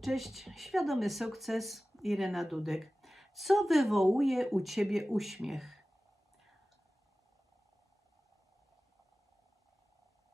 Cześć, świadomy sukces, Irena Dudek. Co wywołuje u Ciebie uśmiech?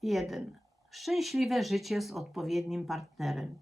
1. Szczęśliwe życie z odpowiednim partnerem.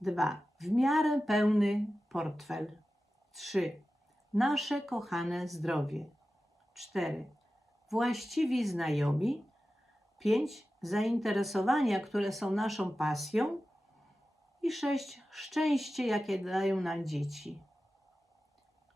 2. W miarę pełny portfel. 3. Nasze kochane zdrowie. 4. Właściwi znajomi. 5. Zainteresowania, które są naszą pasją. I 6. Szczęście, jakie dają nam dzieci.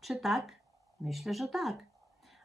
Czy tak? Myślę, że tak.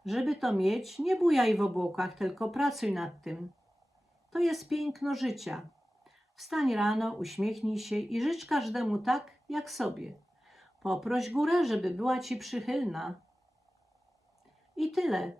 Żeby to mieć, nie bujaj w obłokach, tylko pracuj nad tym. To jest piękno życia. Wstań rano, uśmiechnij się i życz każdemu tak, jak sobie. Poproś górę, żeby była ci przychylna. I tyle.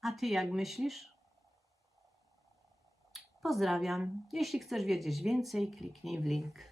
A ty jak myślisz? Pozdrawiam. Jeśli chcesz wiedzieć więcej, kliknij w link.